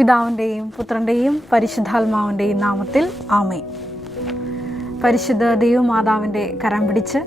പിതാവിന്റെയും പുത്രന്റെയും പരിശുദ്ധാത്മാവിന്റെയും നാമത്തിൽ ആമേ പരിശുദ്ധ ദൈവമാതാവിന്റെ കരം പിടിച്ച്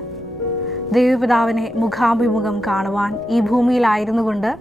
ദൈവപിതാവിനെ മുഖാഭിമുഖം കാണുവാൻ ഈ ഭൂമിയിലായിരുന്നു കൊണ്ട്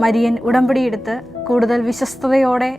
മരിയൻ ഉടമ്പടിയെടുത്ത് കൂടുതൽ വിശ്വസ്തയോടെ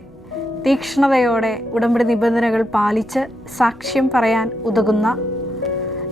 തീക്ഷ്ണതയോടെ ഉടമ്പടി നിബന്ധനകൾ പാലിച്ച് സാക്ഷ്യം പറയാൻ ഉതകുന്ന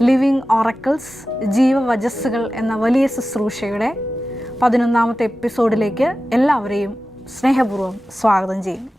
ലിവിങ് ഓറക്കിൾസ് ജീവവചസ്സുകൾ എന്ന വലിയ ശുശ്രൂഷയുടെ പതിനൊന്നാമത്തെ എപ്പിസോഡിലേക്ക് എല്ലാവരെയും സ്നേഹപൂർവം സ്വാഗതം ചെയ്യുന്നു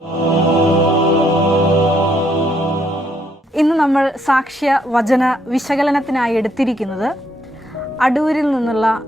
ഇന്ന് നമ്മൾ സാക്ഷ്യ വചന വിശകലനത്തിനായി എടുത്തിരിക്കുന്നത് അടൂരിൽ നിന്നുള്ള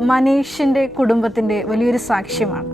മനീഷിന്റെ കുടുംബത്തിന്റെ വലിയൊരു സാക്ഷ്യമാണ്.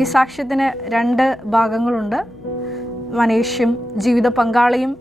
ഈ സാക്ഷ്യത്തിന് രണ്ട് ഭാഗങ്ങളുണ്ട്. മനീഷും ജീവിത പങ്കാളിയും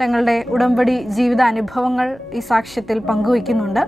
തങ്ങളുടെ ഉടമ്പടി ജീവിത അനുഭവങ്ങൾ ഈ സാക്ഷ്യത്തിൽ പങ്കുവയ്ക്കുന്നുണ്ട്.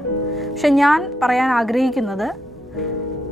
പക്ഷെ ഞാൻ പറയാൻ ആഗ്രഹിക്കുന്നത്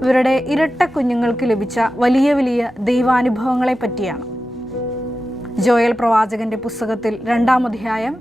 ഇവരുടെ ഇരട്ട കുഞ്ഞുങ്ങൾക്ക് ലഭിച്ച വലിയ വലിയ ദൈവാനുഭവങ്ങളെ പറ്റിയാണ്. ജോയൽ പ്രവാചകന്റെ പുസ്തകത്തിൽ രണ്ടാം അധ്യായം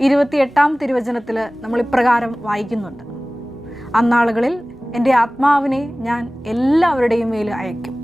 ഇരുപത്തിയെട്ടാം തിരുവചനത്തിൽ നമ്മൾ ഇപ്രകാരം വായിക്കുന്നുണ്ട്. അന്നാളുകളിൽ എന്റെ ആത്മാവിനെ ഞാൻ എല്ലാവരുടെയും മേൽ അയക്കും.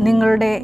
നിങ്ങളുടെ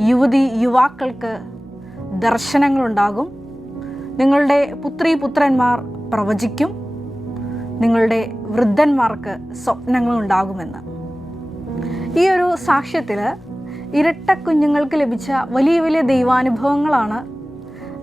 യുവതി യുവാക്കൾക്ക് ദർശനങ്ങളുണ്ടാകും. നിങ്ങളുടെ പുത്രി പുത്രന്മാർ പ്രവചിക്കും. നിങ്ങളുടെ വൃദ്ധന്മാർക്ക് സ്വപ്നങ്ങൾ ഉണ്ടാകുമെന്ന് ഈ ഒരു സാക്ഷ്യത്തിൽ ഇരട്ട കുഞ്ഞുങ്ങൾക്ക് ലഭിച്ച വലിയ വലിയ ദൈവാനുഭവങ്ങളാണ്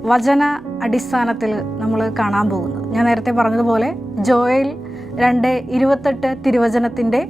വചന അടിസ്ഥാനത്തിൽ നമ്മൾ കാണാൻ പോകുന്നത്. ഞാൻ നേരത്തെ പറഞ്ഞതുപോലെ ജോയൽ രണ്ട് ഇരുപത്തെട്ട് തിരുവചനത്തിന്റെ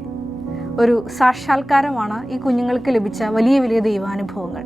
ഒരു സാക്ഷാത്കാരമാണ് ഈ കുഞ്ഞുങ്ങൾക്ക് ലഭിച്ച വലിയ വലിയ ദൈവാനുഭവങ്ങൾ.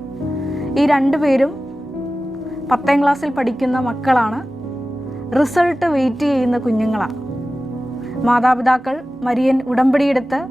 ഈ രണ്ടുപേരും പത്താം ക്ലാസ്സിൽ പഠിക്കുന്ന മക്കളാണ്. റിസൾട്ട് വെയിറ്റ് ചെയ്യുന്ന കുഞ്ഞുങ്ങളാണ്. മാതാപിതാക്കൾ മരിയൻ ഉടമ്പടിയെടുത്ത്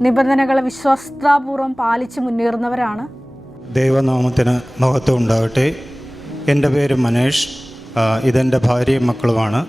നിബന്ധനകളെ വിശ്വസ്താപൂർവം പാലിച്ച് മുന്നേറുന്നവരാണ്. ദൈവനാമത്തിന് മഹത്വം ഉണ്ടാകട്ടെ. എന്റെ പേര് മനേഷ്. ഇതെന്റെ ഭാര്യയും മക്കളുമാണ്.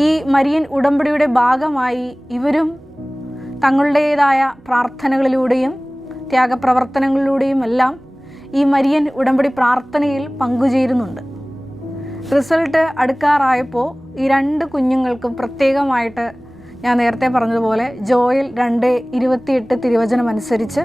ഈ മരിയൻ ഉടമ്പടിയുടെ ഭാഗമായി ഇവരും തങ്ങളുടേതായ പ്രാർത്ഥനകളിലൂടെയും ത്യാഗപ്രവർത്തനങ്ങളിലൂടെയും എല്ലാം ഈ മരിയൻ ഉടമ്പടി പ്രാർത്ഥനയിൽ പങ്കുചേരുന്നുണ്ട്. റിസൾട്ട് അടുക്കാറായപ്പോൾ ഈ രണ്ട് കുഞ്ഞുങ്ങൾക്കും പ്രത്യേകമായിട്ട് ഞാൻ നേരത്തെ പറഞ്ഞതുപോലെ ജോയിൽ രണ്ട് ഇരുപത്തിയെട്ട് തിരുവചനം അനുസരിച്ച്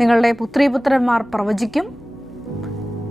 നിങ്ങളുടെ പുത്രീപുത്രന്മാർ പ്രവചിക്കും.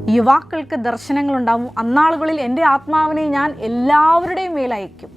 യുവാക്കൾക്ക് ദർശനങ്ങളുണ്ടാവും. അന്നാളുകളിൽ എന്റെ ആത്മാവിനെ ഞാൻ എല്ലാവരുടെയും മേൽ അയക്കും.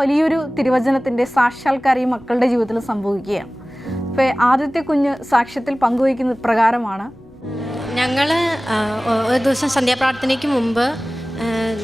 വലിയൊരു തിരുവചനത്തിന്റെ സാക്ഷാത്കാരം ഈ മക്കളുടെ ജീവിതത്തിൽ സംഭവിക്കുകയാണ്. അപ്പോൾ ആദ്യത്തെ കുഞ്ഞ് സാക്ഷ്യത്തിൽ പങ്കുവയ്ക്കുന്ന പ്രകാരമാണ്. ഞങ്ങൾ ഒരു ദിവസം സന്ധ്യാപ്രാർത്ഥനയ്ക്ക് മുമ്പ്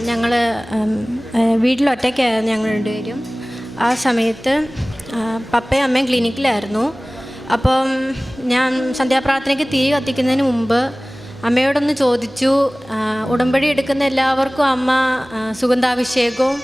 ഞങ്ങൾ വീട്ടിൽ ഒറ്റയ്ക്കായിരുന്നു ഞങ്ങൾ രണ്ടുപേരും. ആ സമയത്ത് പപ്പയും അമ്മയും ക്ലിനിക്കിലായിരുന്നു. അപ്പം ഞാൻ സന്ധ്യാപ്രാർത്ഥനയ്ക്ക് തീ കത്തിക്കുന്നതിന് മുമ്പ് അമ്മയോടൊന്ന് ചോദിച്ചു ഉടമ്പടി എടുക്കുന്ന എല്ലാവർക്കും അമ്മ സുഗന്ധാഭിഷേകവും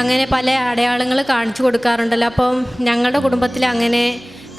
അങ്ങനെ പല അടയാളങ്ങൾ കാണിച്ചു കൊടുക്കാറുണ്ടല്ലോ. അപ്പം ഞങ്ങളുടെ കുടുംബത്തിൽ അങ്ങനെ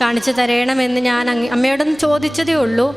കാണിച്ചു തരണമെന്ന് ഞാൻ അമ്മയോടൊന്ന് ചോദിച്ചതേ ഉള്ളൂ.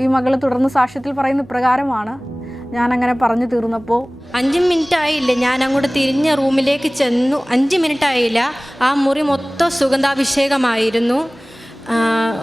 ഈ മകൾ തുടർന്ന് സാക്ഷ്യത്തിൽ പറയുന്ന ഇപ്രകാരമാണ്. ഞാൻ അങ്ങനെ പറഞ്ഞു തീർന്നപ്പോൾ അഞ്ച് മിനിറ്റ് ആയില്ല. ഞാൻ അങ്ങോട്ട് തിരിഞ്ഞ റൂമിലേക്ക് ചെന്നു. അഞ്ച് മിനിറ്റ് ആയില്ല. ആ മുറി മൊത്തം സുഗന്ധാഭിഷേകമായിരുന്നു.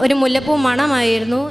ഒരു മുല്ലപ്പൂ മണമായിരുന്നു.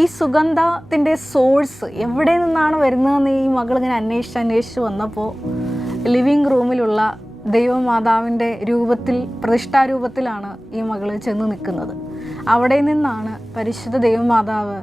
ഈ സുഗന്ധത്തിന്റെ സോഴ്സ് എവിടെ നിന്നാണ് വരുന്നതെന്ന് ഈ മകൾ ഇങ്ങനെ അന്വേഷിച്ച് അന്വേഷിച്ച് വന്നപ്പോൾ ലിവിങ് റൂമിലുള്ള ദൈവമാതാവിന്റെ രൂപത്തിൽ പ്രതിഷ്ഠാരൂപത്തിലാണ് ഈ മകൾ ചെന്ന് നിൽക്കുന്നത്. അവിടെ നിന്നാണ് പരിശുദ്ധ ദൈവമാതാവ്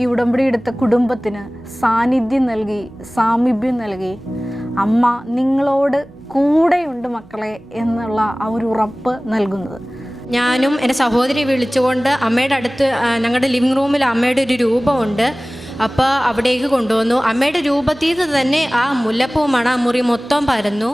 ഈ ഉടമ്പടി എടുത്ത കുടുംബത്തിന് സാന്നിധ്യം നൽകി സാമീപ്യം നൽകി. അമ്മ നിങ്ങളോട് കൂടെയുണ്ട് മക്കളെ എന്നുള്ള ആ ഒരു ഉറപ്പ് നൽകുന്നത്. ഞാനും എന്റെ സഹോദരി വിളിച്ചുകൊണ്ട് അമ്മയുടെ അടുത്ത് ഞങ്ങളുടെ ലിവിങ് റൂമിൽ അമ്മയുടെ ഒരു രൂപമുണ്ട്. അപ്പോൾ അവിടേക്ക് കൊണ്ടുവന്നു. അമ്മയുടെ രൂപത്തിൽ നിന്ന് തന്നെ ആ മുല്ലപ്പൂ മണ മുറി മൊത്തം പരന്നു.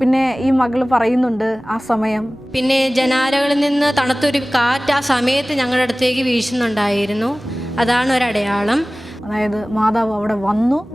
പിന്നെ ഈ മകൾ പറയുന്നുണ്ട് ആ സമയം. പിന്നെ ജനാലകളിൽ നിന്ന് തണുത്തൊരു കാറ്റ് ആ സമയത്ത് ഞങ്ങളുടെ അടുത്തേക്ക് വീശുന്നുണ്ടായിരുന്നു. അതാണ് ഒരു അടയാളം അതായത് മാതാവ് അവിടെ വന്നു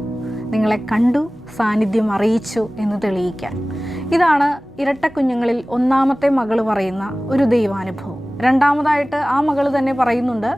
നിങ്ങളെ കണ്ടു സാന്നിധ്യം അറിയിച്ചു എന്ന് തെളിയിക്കാൻ. ഇതാണ് ഇരട്ട കുഞ്ഞുങ്ങളിൽ ഒന്നാമത്തെ മകൾ പറയുന്ന ഒരു ദൈവാനുഭവം. രണ്ടാമതായിട്ട് ആ മകൾ തന്നെ പറയുന്നുണ്ട്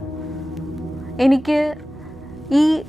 എനിക്ക് ഈ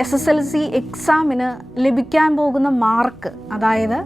എസ് എസ് എൽ സി എക്സാമിന് ലഭിക്കാൻ പോകുന്ന മാർക്ക് അതായത്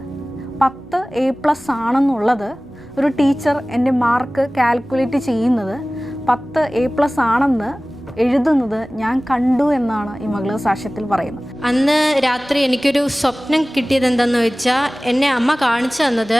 പത്ത് എ പ്ലസ് ആണെന്നുള്ളത് ഒരു ടീച്ചർ എന്റെ മാർക്ക് കാൽക്കുലേറ്റ് ചെയ്യുന്നത് പത്ത് എ പ്ലസ് ആണെന്ന് എഴുതുന്നത് ഞാൻ കണ്ടു എന്നാണ് ഈ മകൾ സാക്ഷ്യത്തിൽ പറയുന്നത്. അന്ന് രാത്രി എനിക്കൊരു സ്വപ്നം കിട്ടിയത് എന്തെന്ന് വെച്ചാൽ എന്നെ അമ്മ കാണിച്ചു തന്നത്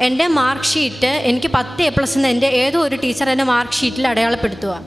എന്റെ മാർക്ക് ഷീറ്റ് എനിക്ക് പത്ത് എ പ്ലസ് എന്ന് എന്റെ ഏതോ ഒരു ടീച്ചർ എന്റെ മാർക്ക് ഷീറ്റിൽ അടയാളപ്പെടുത്തുക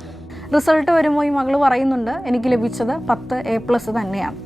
റിസൾട്ട് വരുമ്പോൾ ഈ മകൾ പറയുന്നുണ്ട് എനിക്ക് ലഭിച്ചത് പത്ത് എ പ്ലസ് തന്നെയാണ്.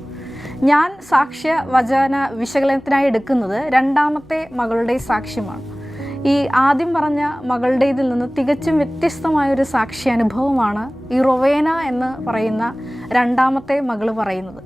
ഞാൻ സാക്ഷ്യ വചന വിശകലനത്തിനായി എടുക്കുന്നത് രണ്ടാമത്തെ മകളുടെ സാക്ഷ്യമാണ്. ഈ ആദ്യം പറഞ്ഞ മകളുടെ ഇതിൽ നിന്ന് തികച്ചും വ്യത്യസ്തമായൊരു സാക്ഷി അനുഭവമാണ് ഈ റൊവേന എന്ന് പറയുന്ന രണ്ടാമത്തെ മകൾ പറയുന്നത്.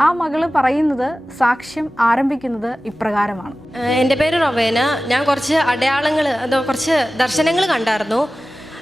ആ മകൾ പറയുന്നത് സാക്ഷ്യം ആരംഭിക്കുന്നത് ഇപ്രകാരമാണ്. എന്റെ പേര് റൊവേന. ഞാൻ കുറച്ച് അടയാളങ്ങൾ അതോ കുറച്ച് ദർശനങ്ങൾ കണ്ടായിരുന്നു.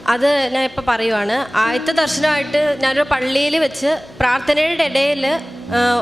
അത് ഞാൻ ഇപ്പോൾ പറയുവാണ്. ആദ്യത്തെ ദർശനമായിട്ട് ഞാനൊരു പള്ളിയിൽ വെച്ച് പ്രാർത്ഥനയുടെ ഇടയിൽ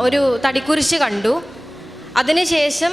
ഒരു തടിക്കുരിശ് കണ്ടു. അതിനുശേഷം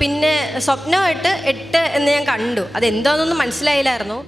പിന്നെ സ്വപ്നമായിട്ട് എട്ട് എന്ന് ഞാൻ കണ്ടു. അതെന്താണെന്നൊന്നും മനസ്സിലായില്ലായിരുന്നു.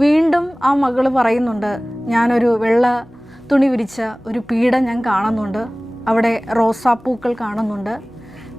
വീണ്ടും ആ മകൾ പറയുന്നുണ്ട് ഞാനൊരു വെള്ള തുണി വിരിച്ച ഒരു പീഠം ഞാൻ കാണുന്നുണ്ട്. അവിടെ റോസാപ്പൂക്കൾ കാണുന്നുണ്ട്.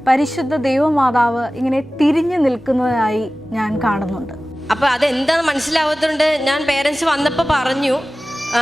പരിശുദ്ധ ദൈവമാതാവ് ഇങ്ങനെ തിരിഞ്ഞു നിൽക്കുന്നതായി ഞാൻ കാണുന്നുണ്ട്. അപ്പോൾ അതെന്താണെന്ന് മനസ്സിലാവാത്തതുകൊണ്ട് ഞാൻ പേരൻസ് വന്നപ്പോൾ പറഞ്ഞു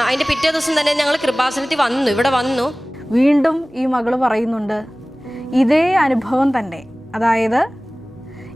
അതിന്റെ പിറ്റേ ദിവസം തന്നെ ഞങ്ങൾ കൃപാസനത്തിൽ വന്നു ഇവിടെ വന്നു. വീണ്ടും ഈ മകൾ പറയുന്നുണ്ട് ഇതേ അനുഭവം തന്നെ. അതായത്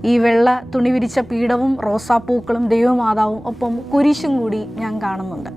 ഈ വെള്ള തുണി വിരിച്ച പീഠവും റോസാപ്പൂക്കളും ദൈവമാതാവും ഒപ്പം കുരിശും കൂടി ഞാൻ കാണുന്നുണ്ട്.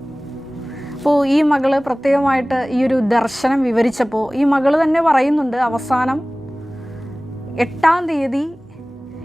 അപ്പോൾ ഈ മകൾ പ്രത്യേകമായിട്ട് ഈ ഒരു ദർശനം വിവരിച്ചപ്പോൾ ഈ മകൾ തന്നെ പറയുന്നുണ്ട് അവസാനം എട്ടാം തീയതി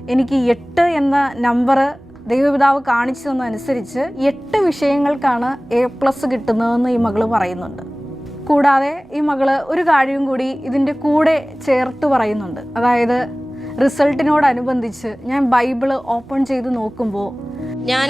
എനിക്ക് എട്ട് എന്ന നമ്പർ ദൈവപിതാവ് കാണിച്ചു തന്നതനുസരിച്ച് എട്ട് വിഷയങ്ങൾക്കാണ് എ പ്ലസ് കിട്ടുന്നതെന്ന് ഈ മകൾ പറയുന്നുണ്ട്. കൂടാതെ ഈ മകൾ ഒരു കാര്യവും കൂടി ഇതിന്റെ കൂടെ ചേർത്ത് പറയുന്നുണ്ട്. അതായത് റിസൾട്ടിനോടനുബന്ധിച്ച് ഞാൻ ബൈബിൾ ഓപ്പൺ ചെയ്ത് നോക്കുമ്പോൾ ഞാൻ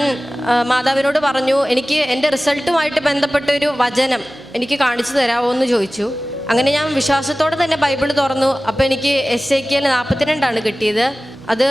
മാതാവിനോട് പറഞ്ഞു എനിക്ക് എന്റെ റിസൾട്ടുമായിട്ട് ബന്ധപ്പെട്ട ഒരു വചനം എനിക്ക് കാണിച്ചു തരാമോ എന്ന് ചോദിച്ചു. അങ്ങനെ ഞാൻ വിശ്വാസത്തോടെ തന്നെ ബൈബിൾ തുറന്നു. അപ്പോൾ എനിക്ക് എസ് ഐ കെയിൽ നാൽപ്പത്തിരണ്ടാണ് കിട്ടിയത് അത്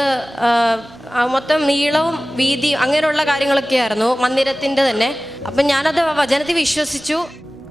മൊത്തം നീളവും വീതിയും അങ്ങനെയുള്ള കാര്യങ്ങളൊക്കെ ആയിരുന്നു മന്ദിരത്തിന്റെ തന്നെ. അപ്പം ഞാനത് വചനത്തിൽ വിശ്വസിച്ചു.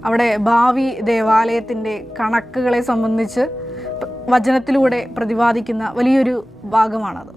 അവിടെ ഭാവി ദേവാലയത്തിന്റെ കണക്കുകളെ സംബന്ധിച്ച് വചനത്തിലൂടെ പ്രതിപാദിക്കുന്ന വലിയൊരു ഭാഗമാണത്.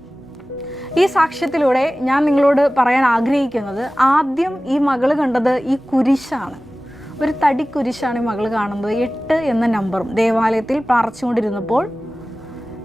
ഈ സാക്ഷ്യത്തിലൂടെ ഞാൻ നിങ്ങളോട് പറയാൻ ആഗ്രഹിക്കുന്നത് ആദ്യം ഈ മകൾ കണ്ടത് ഈ കുരിശാണ്. ഒരു തടി കുരിശാണ് ഈ മകൾ കാണുന്നത്. എട്ട് എന്ന നമ്പറും ദേവാലയത്തിൽ പ്രാർത്ഥിച്ചുകൊണ്ടിരുന്നപ്പോൾ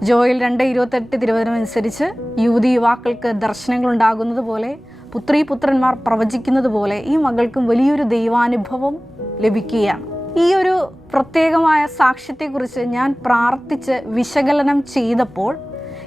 ജോയിൽ രണ്ട് ഇരുപത്തെട്ട് തിരുവചനം അനുസരിച്ച് യുവതി യുവാക്കൾക്ക് ദർശനങ്ങൾ ഉണ്ടാകുന്നത് പോലെ പുത്രീ പുത്രന്മാർ പ്രവചിക്കുന്നത് പോലെ ഈ മകൾക്കും വലിയൊരു ദൈവാനുഭവം ലഭിക്കുകയാണ്. ഈ ഒരു പ്രത്യേകമായ സാക്ഷ്യത്തെക്കുറിച്ച് ഞാൻ പ്രാർത്ഥിച്ച് വിശകലനം ചെയ്തപ്പോൾ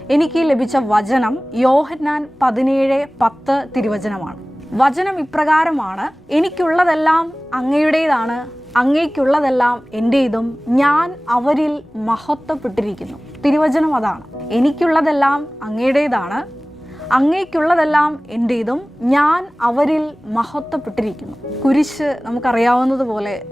എനിക്ക് ലഭിച്ച വചനം യോഹന്നാൻ പതിനേഴ് പത്ത് തിരുവചനമാണ്. വചനം ഇപ്രകാരമാണ് എനിക്കുള്ളതെല്ലാം അങ്ങയുടേതാണ് അങ്ങേക്കുള്ളതെല്ലാം എന്റേതും ഞാൻ അവരിൽ മഹത്വപ്പെട്ടിരിക്കുന്നു. തിരുവചനം അതാണ് എനിക്കുള്ളതെല്ലാം അങ്ങയുടേതാണ് അങ്ങേക്കുള്ളതെല്ലാം എന്റേതും ഞാൻ അവരിൽ മഹത്വപ്പെട്ടിരിക്കുന്നു. കുരിശ് നമുക്കറിയാവുന്നതുപോലെ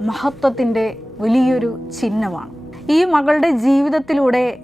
മഹത്വത്തിന്റെ വലിയൊരു ചിഹ്നമാണ്. ഈ മകളുടെ ജീവിതത്തിലൂടെ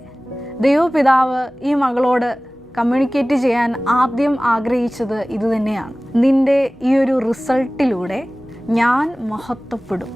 ദൈവപിതാവ് ഈ മകളോട് കമ്മ്യൂണിക്കേറ്റ് ചെയ്യാൻ ആദ്യം ആഗ്രഹിച്ചത് ഇതുതന്നെയാണ് നിന്റെ ഈ ഒരു റിസൾട്ടിലൂടെ ഞാൻ മഹത്വപ്പെടും.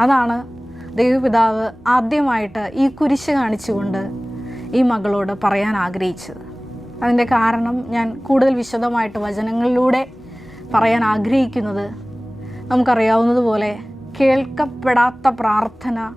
അതാണ് ദൈവപിതാവ് ആദ്യമായിട്ട് ഈ കുരിശ് കാണിച്ചുകൊണ്ട് ഈ മകളോട് പറയാൻ ആഗ്രഹിച്ചത്. അതിന്റെ കാരണം ഞാൻ കൂടുതൽ വിശദമായിട്ട് വചനങ്ങളിലൂടെ പറയാൻ ആഗ്രഹിക്കുന്നത് നമുക്കറിയാവുന്നതുപോലെ കേൾക്കപ്പെടാത്ത പ്രാർത്ഥന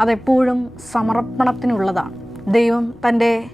അതെപ്പോഴും സമർപ്പണത്തിനുള്ളതാണ്. ദൈവം തന്റെ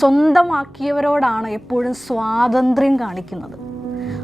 സ്വന്തമാക്കിയവരോടാണ് എപ്പോഴും സ്വാതന്ത്ര്യം കാണിക്കുന്നത്.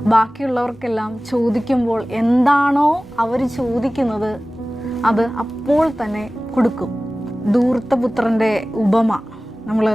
ബാക്കിയുള്ളവർക്കെല്ലാം ചോദിക്കുമ്പോൾ എന്താണോ അവർ ചോദിക്കുന്നത് അത് അപ്പോൾ തന്നെ കൊടുക്കും. ധൂർത്തപുത്രന്റെ ഉപമ നമ്മൾ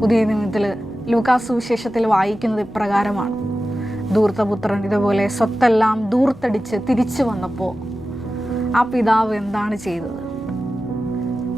പുതിയ നിയമത്തിൽ ലൂക്കാസ് സുവിശേഷത്തിൽ വായിക്കുന്നത് ഇപ്രകാരമാണ്. ധൂർത്തപുത്രൻ ഇതുപോലെ സ്വത്തെല്ലാം ദൂർത്തടിച്ച് തിരിച്ചു വന്നപ്പോൾ ആ പിതാവ് എന്താണ് ചെയ്തത്?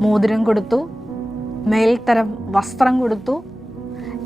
മോതിരം കൊടുത്തു മേൽത്തരം വസ്ത്രം കൊടുത്തു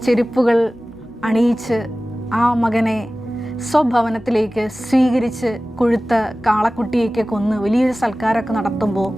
ചെരുപ്പുകൾ അണിയിച്ച് ആ മകനെ സ്വഭവനത്തിലേക്ക് സ്വീകരിച്ച് കൊഴുത്ത കാളക്കുട്ടിയൊക്കെ കൊന്ന് വലിയൊരു സൽക്കാരമൊക്കെ നടത്തുമ്പോൾ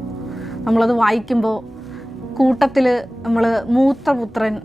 നമ്മളത് വായിക്കുമ്പോൾ കൂട്ടത്തിൽ നമ്മൾ മൂത്തപുത്രൻ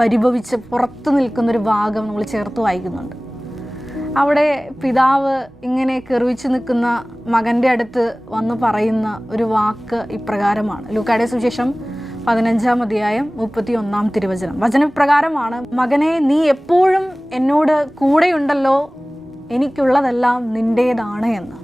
പരിഭവിച്ച് പുറത്തു നിൽക്കുന്നൊരു ഭാഗം നമ്മൾ ചേർത്ത് വായിക്കുന്നുണ്ട്. അവിടെ പിതാവ് ഇങ്ങനെ കെറിവിച്ച് നിൽക്കുന്ന മകന്റെ അടുത്ത് വന്ന് പറയുന്ന ഒരു വാക്ക് ഇപ്രകാരമാണ്. ലൂക്കാടെ സുവിശേഷം പതിനഞ്ചാം അധ്യായം മുപ്പത്തി ഒന്നാം തിരുവചനം. വചനപ്രകാരമാണ് മകനെ നീ എപ്പോഴും എന്നോട് കൂടെയുണ്ടല്ലോ എനിക്കുള്ളതെല്ലാം നിന്റേതാണ് എന്ന്.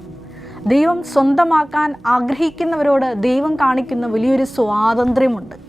ദൈവം സ്വന്തമാക്കാൻ ആഗ്രഹിക്കുന്നവരോട് ദൈവം കാണിക്കുന്ന വലിയൊരു സ്വാതന്ത്ര്യമുണ്ട്.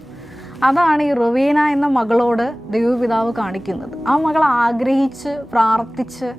അതാണ് ഈ റുവീന എന്ന മകളോട് ദൈവപിതാവ് കാണിക്കുന്നത്. ആ മകൾ ആഗ്രഹിച്ച് പ്രാർത്ഥിച്ച്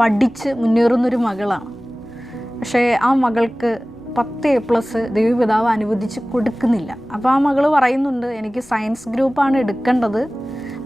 പഠിച്ച് മുന്നേറുന്നൊരു മകളാണ്. പക്ഷേ ആ മകൾക്ക് പത്ത് എ പ്ലസ് ദൈവപിതാവ് അനുവദിച്ച് കൊടുക്കുന്നില്ല. അപ്പോൾ ആ മകൾ പറയുന്നുണ്ട് എനിക്ക് സയൻസ് ഗ്രൂപ്പാണ് എടുക്കേണ്ടത്.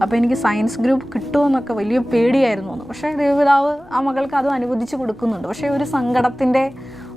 അപ്പോൾ എനിക്ക് സയൻസ് ഗ്രൂപ്പ് കിട്ടുമെന്നൊക്കെ വലിയ പേടിയായിരുന്നു എന്ന് പക്ഷേ ദൈവപിതാവ് ആ മകൾക്ക് അത് അനുവദിച്ച് കൊടുക്കുന്നുണ്ട്. പക്ഷേ ഒരു സങ്കടത്തിന്റെ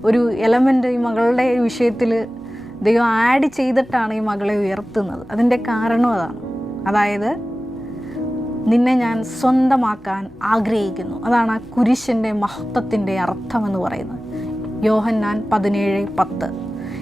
ഒരു എലമെന്റ് ഈ മകളുടെ വിഷയത്തിൽ ദൈവം ആഡ് ചെയ്തിട്ടാണ് ഈ മകളെ ഉയർത്തുന്നത്. അതിന്റെ കാരണം അതാണ്. അതായത് നിന്നെ ഞാൻ സ്വന്തമാക്കാൻ ആഗ്രഹിക്കുന്നു. അതാണ് ആ കുരിശിന്റെ മഹത്വത്തിന്റെ അർത്ഥമെന്ന് പറയുന്നത്. യോഹന്നാൻ പതിനേഴ് പത്ത്.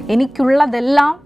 എനിക്കുള്ളതെല്ലാം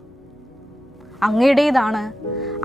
അങ്ങയുടേതാണ്.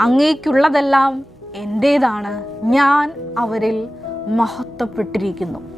അങ്ങേക്കുള്ളതെല്ലാം എന്റേതാണ്. ഞാൻ അവരിൽ മഹത്വപ്പെട്ടിരിക്കുന്നു.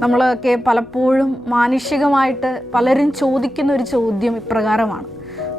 നമ്മളൊക്കെ പലപ്പോഴും മാനുഷികമായിട്ട് പലരും ചോദിക്കുന്ന ഒരു ചോദ്യം ഇപ്രകാരമാണ്.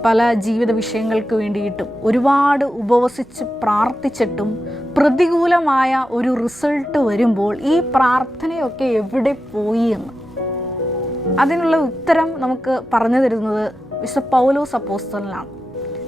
പല ജീവിത വിഷയങ്ങൾക്ക് വേണ്ടിയിട്ടും ഒരുപാട് ഉപവസിച്ച് പ്രാർത്ഥിച്ചിട്ടും പ്രതികൂലമായ ഒരു റിസൾട്ട് വരുമ്പോൾ ഈ പ്രാർത്ഥനയൊക്കെ എവിടെ പോയി എന്ന്? അതിനുള്ള ഉത്തരം നമുക്ക് പറഞ്ഞു തരുന്നത് വിശുദ്ധ പൗലോസ് അപ്പോസ്തലനാണ്.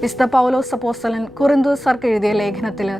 വിശുദ്ധ പൗലോസ് അപ്പോസ്തലൻ കുറിന്തൂസർക്ക് എഴുതിയ ലേഖനത്തിൽ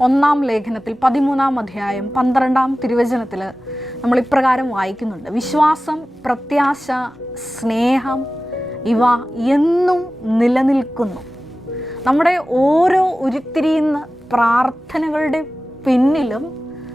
ഒന്നാം ലേഖനത്തിൽ പതിമൂന്നാം അധ്യായം പന്ത്രണ്ടാം തിരുവചനത്തിൽ നമ്മൾ ഇപ്രകാരം വായിക്കുന്നുണ്ട്. വിശ്വാസം പ്രത്യാശ സ്നേഹം ഇവ എന്നും നിലനിൽക്കുന്നു. നമ്മുടെ ഓരോ ഉരുത്തിരിയുന്ന പ്രാർത്ഥനകളുടെ പിന്നിലും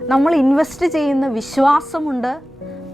നമ്മൾ ഇൻവെസ്റ്റ് ചെയ്യുന്ന വിശ്വാസമുണ്ട്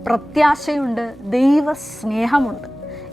പ്രത്യാശയുണ്ട് ദൈവ സ്നേഹമുണ്ട്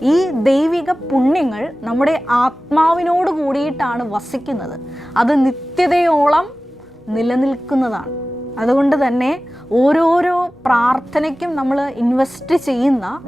ഈ ദൈവിക പുണ്യങ്ങൾ നമ്മുടെ ആത്മാവിനോട് കൂടിയിട്ടാണ് വസിക്കുന്നത്. അത് നിത്യതയോളം നിലനിൽക്കുന്നതാണ്. അതുകൊണ്ട് തന്നെ ഓരോരോ പ്രാർത്ഥനയ്ക്കും നമ്മൾ ഇൻവെസ്റ്റ് ചെയ്യുന്ന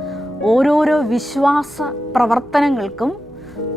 ഓരോരോ വിശ്വാസ പ്രവർത്തനങ്ങൾക്കും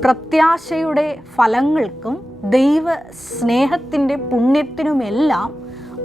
പ്രത്യാശയുടെ ഫലങ്ങൾക്കും ദൈവ സ്നേഹത്തിന്റെ പുണ്യത്തിനുമെല്ലാം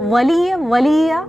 വലിയ വലിയ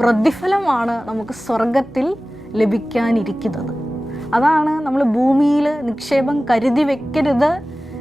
പ്രതിഫലമാണ് നമുക്ക് സ്വർഗത്തിൽ ലഭിക്കാനിരിക്കുന്നത്. അതാണ് നമ്മൾ ഭൂമിയിൽ നിക്ഷേപം കരുതി വെക്കരുത്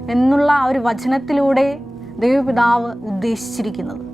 എന്നുള്ള ആ ഒരു വചനത്തിലൂടെ ദൈവപിതാവ് ഉദ്ദേശിച്ചിരിക്കുന്നത്.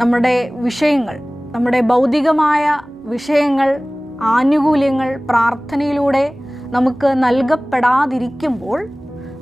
നമ്മുടെ വിഷയങ്ങൾ നമ്മുടെ ഭൗതികമായ വിഷയങ്ങൾ ആനുകൂല്യങ്ങൾ പ്രാർത്ഥനയിലൂടെ നമുക്ക് നൽകപ്പെടാതിരിക്കുമ്പോൾ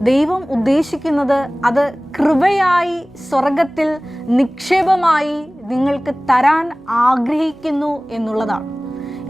ദൈവം ഉദ്ദേശിക്കുന്നത് അത് കൃപയായി സ്വർഗത്തിൽ നിക്ഷേപമായി നിങ്ങൾക്ക് തരാൻ ആഗ്രഹിക്കുന്നു എന്നുള്ളതാണ്.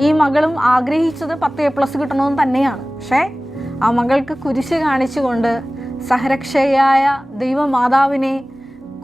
ഈ മകളും ആഗ്രഹിച്ചത് പത്ത് എ പ്ലസ് കിട്ടണമെന്ന് തന്നെയാണ്. പക്ഷേ ആ മകൾക്ക് കുരിശ് കാണിച്ചുകൊണ്ട് സഹരക്ഷയായ ദൈവമാതാവിനെ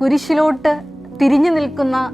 കുരിശിലോട്ട് തിരിഞ്ഞു നിൽക്കുന്ന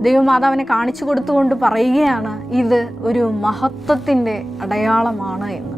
ദൈവമാതാവിനെ കാണിച്ചു കൊടുത്തുകൊണ്ട് പറയുകയാണ് ഇത് ഒരു മഹത്വത്തിന്റെ അടയാളമാണ് എന്ന്.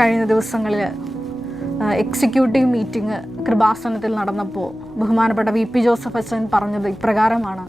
കഴിഞ്ഞ ദിവസങ്ങളിൽ എക്സിക്യൂട്ടീവ് മീറ്റിംഗ് കൃപാസനത്തിൽ നടന്നപ്പോൾ ബഹുമാനപ്പെട്ട വി പി ജോസഫ് അച്ഛൻ പറഞ്ഞത് ഇപ്രകാരമാണ്.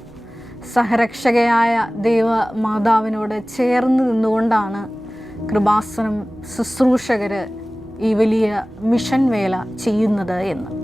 സഹരക്ഷകയായ ദൈവമാതാവിനോട് ചേർന്ന് നിന്നുകൊണ്ടാണ് കൃപാസനം ശുശ്രൂഷകർ ഈ വലിയ മിഷൻ വേല ചെയ്യുന്നത് എന്ന്.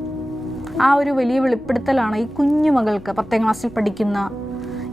ആ ഒരു വലിയ വെളിപ്പെടുത്തലാണ് ഈ കുഞ്ഞു മകൾക്ക് പത്താം ക്ലാസ്സിൽ പഠിക്കുന്ന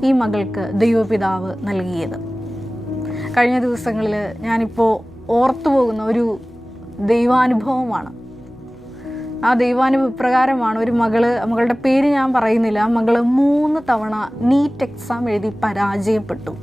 ഈ മകൾക്ക് ദൈവപിതാവ് നൽകിയത്. കഴിഞ്ഞ ദിവസങ്ങളിൽ ഞാനിപ്പോൾ ഓർത്തു പോകുന്ന ഒരു ദൈവാനുഭവമാണ്. ആ ദൈവാനുഭവ പ്രകാരമാണ് ഒരു മകൾ മകളുടെ പേര് ഞാൻ പറയുന്നില്ല ആ മകൾ മൂന്ന് തവണ നീറ്റ് എക്സാം എഴുതി പരാജയപ്പെട്ടു.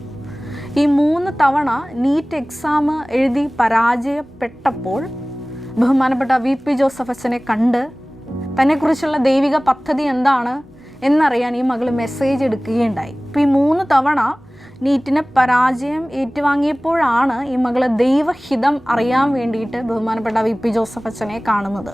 ഈ മൂന്ന് തവണ നീറ്റ് എക്സാം എഴുതി പരാജയപ്പെട്ടപ്പോൾ ബഹുമാനപ്പെട്ട വി പി ജോസഫ് അച്ഛനെ കണ്ട് തന്നെക്കുറിച്ചുള്ള ദൈവിക പദ്ധതി എന്താണ് എന്നറിയാൻ ഈ മകൾ മെസ്സേജ് എടുക്കുകയുണ്ടായി. അപ്പോൾ ഈ മൂന്ന് തവണ നീറ്റിന് പരാജയം ഏറ്റുവാങ്ങിയപ്പോഴാണ് ഈ മകളെ ദൈവഹിതം അറിയാൻ വേണ്ടിയിട്ട് ബഹുമാനപ്പെട്ട വി. പി. ജോസഫ് അച്ഛനെ കാണുന്നത്.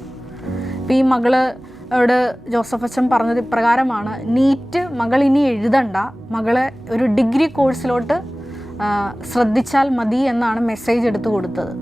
അപ്പം ഈ മകൾ അവിടെ ജോസഫ് അച്ഛൻ പറഞ്ഞത് ഇപ്രകാരമാണ് നീറ്റ് മകൾ ഇനി എഴുതണ്ട. മകളെ ഒരു ഡിഗ്രി കോഴ്സിലോട്ട് ശ്രദ്ധിച്ചാൽ മതി എന്നാണ് മെസ്സേജ് എടുത്തു കൊടുത്തത്.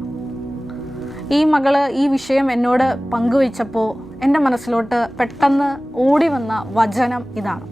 ഈ മകൾ ഈ വിഷയം എന്നോട് പങ്കുവച്ചപ്പോൾ എന്റെ മനസ്സിലോട്ട് പെട്ടെന്ന് ഓടി വന്ന വചനം ഇതാണ്.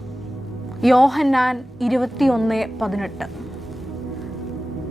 യോഹന്നാൻ ഇരുപത്തിയൊന്ന് പതിനെട്ട്.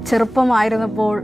ചെറുപ്പമായിരുന്നപ്പോൾ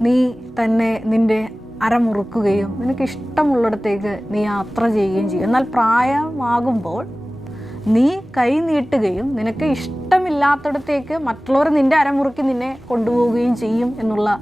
നീ തന്നെ നിന്റെ അരമുറുക്കുകയും നിനക്ക് ഇഷ്ടമുള്ളിടത്തേക്ക് നീ യാത്ര ചെയ്യുകയും ചെയ്യും. എന്നാൽ പ്രായമാകുമ്പോൾ നീ കൈ നീട്ടുകയും നിനക്ക് ഇഷ്ടമില്ലാത്തടത്തേക്ക് മറ്റുള്ളവർ നിന്റെ അരമുറുക്കി നിന്നെ കൊണ്ടുപോവുകയും ചെയ്യും എന്നുള്ള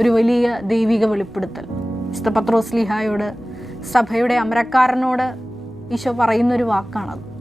ഒരു വലിയ ദൈവിക വെളിപ്പെടുത്തൽ. ഇഷ്ടപത്രോസ്ലിഹായോട് പത്രോസ്ലിഹായോട് സഭയുടെ അമരക്കാരനോട് ഈശോ പറയുന്നൊരു വാക്കാണത്.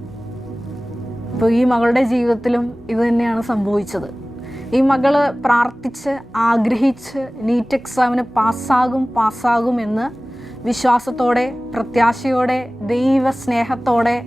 അപ്പോൾ ഈ മകളുടെ ജീവിതത്തിലും ഇത് തന്നെയാണ് സംഭവിച്ചത്. ഈ മകൾ പ്രാർത്ഥിച്ച് ആഗ്രഹിച്ച് നീറ്റ് എക്സാമിന് പാസ്സാകും പാസ്സാകും എന്ന് വിശ്വാസത്തോടെ പ്രത്യാശയോടെ ദൈവസ്നേഹത്തോടെ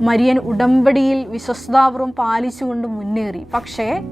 മരിയൻ ഉടമ്പടിയിൽ വിശ്വസ്താപൂർവം പാലിച്ചുകൊണ്ട് മുന്നേറി. പക്ഷേ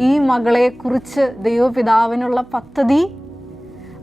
ഈ മകളെക്കുറിച്ച് ദൈവപിതാവിനുള്ള പദ്ധതി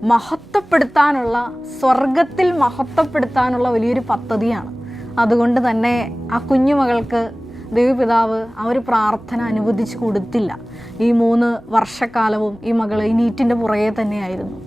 മഹത്വപ്പെടുത്താനുള്ള സ്വർഗത്തിൽ മഹത്വപ്പെടുത്താനുള്ള വലിയൊരു പദ്ധതിയാണ്. അതുകൊണ്ട് തന്നെ ആ കുഞ്ഞുമകൾക്ക് ദൈവപിതാവ് ആ ഒരു പ്രാർത്ഥന അനുവദിച്ചു കൊടുത്തില്ല. ഈ മൂന്ന് വർഷക്കാലവും ഈ മകൾ ഈ നീറ്റിന്റെ പുറകെ തന്നെയായിരുന്നു.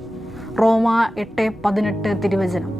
റോമ എട്ട് പതിനെട്ട് തിരുവചനം.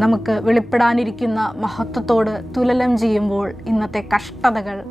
നമുക്ക് വെളിപ്പെടാനിരിക്കുന്ന മഹത്വത്തോട് തുലലം ചെയ്യുമ്പോൾ ഇന്നത്തെ കഷ്ടതകൾ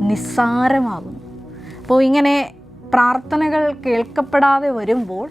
നിസ്സാരമാകുന്നു. അപ്പോൾ ഇങ്ങനെ പ്രാർത്ഥനകൾ കേൾക്കപ്പെടാതെ വരുമ്പോൾ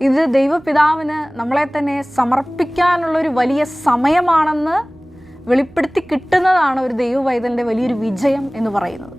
ഇത് ദൈവപിതാവിന് നമ്മളെ തന്നെ സമർപ്പിക്കാനുള്ള ഒരു വലിയ സമയമാണെന്ന് വെളിപ്പെടുത്തി കിട്ടുന്നതാണ് ഒരു ദൈവവൈതലിന്റെ വലിയൊരു വിജയം എന്ന് പറയുന്നത്.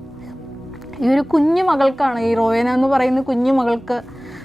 ഈ ഒരു കുഞ്ഞു മകൾക്കാണ് ഈ റോയന എന്ന് പറയുന്ന കുഞ്ഞു മകൾക്ക്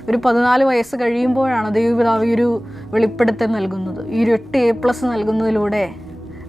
ഒരു പതിനാല് വയസ്സ് കഴിയുമ്പോഴാണ് ദൈവപിതാവ് ഈ ഒരു വെളിപ്പെടുത്തൽ നൽകുന്നത്. ഈ ഒരു എട്ട് എ പ്ലസ് നൽകുന്നതിലൂടെ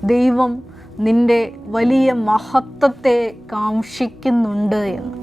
ദൈവം നിന്റെ വലിയ മഹത്വത്തെ കാംക്ഷിക്കുന്നുണ്ട് എന്ന്.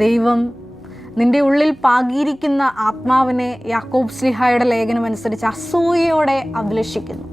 ദൈവം നിന്റെ ഉള്ളിൽ പാകിയിരിക്കുന്ന ആത്മാവിനെ യാക്കോബ് സ്ലിഹായുടെ ലേഖനം അനുസരിച്ച് അസൂയയോടെ അഭിലഷിക്കുന്നു.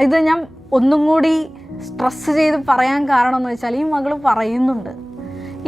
ഇത് ഞാൻ ഒന്നും കൂടി സ്ട്രെസ് ചെയ്ത് പറയാൻ കാരണം എന്ന് വെച്ചാൽ ഈ മകൾ പറയുന്നുണ്ട്.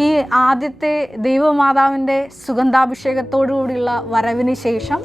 ഈ ആദ്യത്തെ ദൈവമാതാവിന്റെ സുഗന്ധാഭിഷേകത്തോടുകൂടിയുള്ള വരവിന് ശേഷം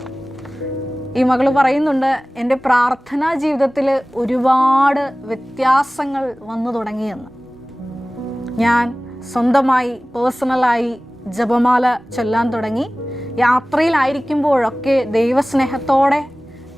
ഈ മകൾ പറയുന്നുണ്ട് എന്റെ പ്രാർത്ഥനാ ജീവിതത്തിൽ ഒരുപാട് വ്യത്യാസങ്ങൾ വന്നു തുടങ്ങിയെന്ന്. ഞാൻ സ്വന്തമായി പേഴ്സണലായി ജപമാല ചൊല്ലാൻ തുടങ്ങി. യാത്രയിലായിരിക്കുമ്പോഴൊക്കെ ദൈവസ്നേഹത്തോടെ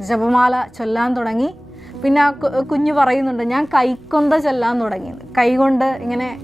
ജപമാല ചൊല്ലാൻ തുടങ്ങി. പിന്നെ ആ കുഞ്ഞ് പറയുന്നുണ്ട് ഞാൻ കൈക്കൊന്ത ചൊല്ലാൻ തുടങ്ങി. കൈകൊണ്ട് ഇങ്ങനെ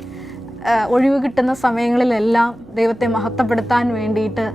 ഒഴിവ് കിട്ടുന്ന സമയങ്ങളിലെല്ലാം ദൈവത്തെ മഹത്വപ്പെടുത്താൻ വേണ്ടിയിട്ട്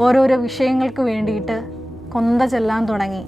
ഓരോരോ വിഷയങ്ങൾക്ക് വേണ്ടിയിട്ട് കൊന്ത ചൊല്ലാൻ തുടങ്ങി.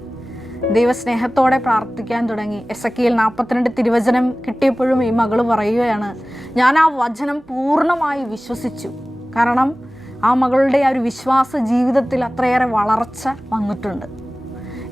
ദൈവസ്നേഹത്തോടെ പ്രാർത്ഥിക്കാൻ തുടങ്ങി. എസ് എ കെയിൽ നാൽപ്പത്തിരണ്ട് തിരുവചനം കിട്ടിയപ്പോഴും ഈ മകൾ പറയുകയാണ് ഞാൻ ആ വചനം പൂർണമായി വിശ്വസിച്ചു. കാരണം ആ മകളുടെ ആ ഒരു വിശ്വാസ ജീവിതത്തിൽ അത്രയേറെ വളർച്ച വന്നിട്ടുണ്ട്.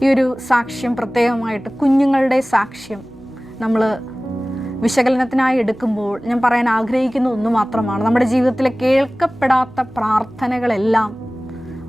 ഈ ഒരു സാക്ഷ്യം പ്രത്യേകമായിട്ട് കുഞ്ഞുങ്ങളുടെ സാക്ഷ്യം നമ്മൾ വിശകലനത്തിനായി എടുക്കുമ്പോൾ ഞാൻ പറയാൻ ആഗ്രഹിക്കുന്ന ഒന്ന് മാത്രമാണ്. നമ്മുടെ ജീവിതത്തിലെ കേൾക്കപ്പെടാത്ത പ്രാർത്ഥനകളെല്ലാം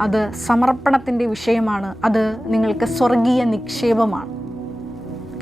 അത് സമർപ്പണത്തിന്റെ വിഷയമാണ്. അത് നിങ്ങൾക്ക് സ്വർഗീയ നിക്ഷേപമാണ്.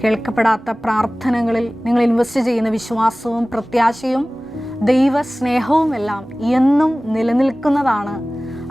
കേൾക്കപ്പെടാത്ത പ്രാർത്ഥനകളിൽ നിങ്ങൾ ഇൻവെസ്റ്റ് ചെയ്യുന്ന വിശ്വാസവും പ്രത്യാശയും ദൈവസ്നേഹവും എല്ലാം എന്നും നിലനിൽക്കുന്നതാണ്.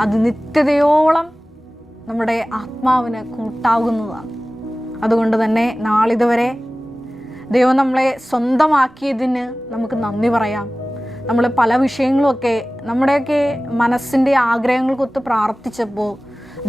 അത് നിത്യതയോളം നമ്മുടെ ആത്മാവിന് കൂട്ടാകുന്നതാണ്. അതുകൊണ്ട് തന്നെ നാളിതുവരെ ദൈവം നമ്മളെ സ്വന്തമാക്കിയതിന് നമുക്ക് നന്ദി പറയാം. നമ്മൾ പല വിഷയങ്ങളുമൊക്കെ നമ്മുടെയൊക്കെ മനസ്സിന്റെ ആഗ്രഹങ്ങൾക്കൊത്ത് പ്രാർത്ഥിച്ചപ്പോൾ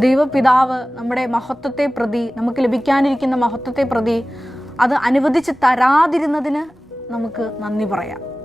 ദൈവപിതാവ് നമ്മുടെ മഹത്വത്തെ പ്രതി നമുക്ക് ലഭിക്കാനിരിക്കുന്ന മഹത്വത്തെ പ്രതി അത് അനുവദിച്ച് തരാതിരുന്നതിന് നമുക്ക് നന്ദി പറയാം.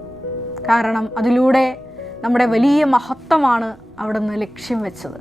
കാരണം അതിലൂടെ നമ്മുടെ വലിയ മഹത്വമാണ് അവിടുന്ന് ലക്ഷ്യം വെച്ചത്.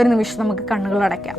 ഒരു നിമിഷം നമുക്ക് കണ്ണുകൾ അടയ്ക്കാം.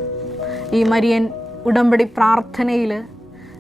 ഈ മരിയൻ ഉടമ്പടി പ്രാർത്ഥനയിൽ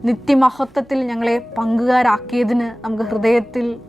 നിത്യമഹത്വത്തിൽ ഞങ്ങളെ പങ്കുകാരാക്കിയതിന് നമുക്ക് ഹൃദയത്തിൽ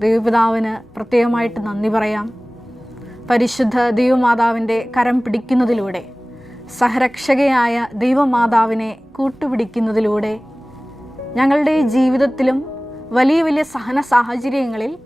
ദൈവപിതാവിന് പ്രത്യേകമായിട്ട് നന്ദി പറയാം. പരിശുദ്ധ ദൈവമാതാവിന്റെ കരം പിടിക്കുന്നതിലൂടെ സഹരക്ഷകയായ ദൈവമാതാവിനെ കൂട്ടുപിടിക്കുന്നതിലൂടെ ഞങ്ങളുടെ ജീവിതത്തിലും വലിയ വലിയ സഹന സാഹചര്യങ്ങളിൽ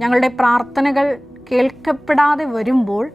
ഞങ്ങളുടെ പ്രാർത്ഥനകൾ കേൾക്കപ്പെടാതെ വരുമ്പോൾ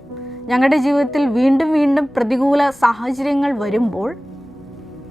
ഞങ്ങളുടെ ജീവിതത്തിൽ വീണ്ടും വീണ്ടും പ്രതികൂല സാഹചര്യങ്ങൾ വരുമ്പോൾ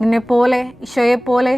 നിന്നെപ്പോലെ ഈശോയെപ്പോലെ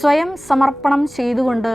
സ്വയം സമർപ്പണം ചെയ്തുകൊണ്ട്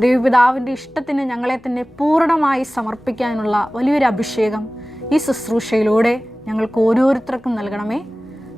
ദൈവപിതാവിന്റെ ഇഷ്ടത്തിന് ഞങ്ങളെ തന്നെ പൂർണമായി സമർപ്പിക്കാനുള്ള വലിയൊരു അഭിഷേകം ഈ ശുശ്രൂഷയിലൂടെ ഞങ്ങൾക്ക് ഓരോരുത്തർക്കും നൽകണമേ.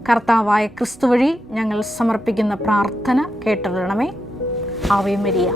കർത്താവായ ക്രിസ്തു വഴി ഞങ്ങൾ സമർപ്പിക്കുന്ന പ്രാർത്ഥന കേട്ടിടണമേ ആവേ മരിയ.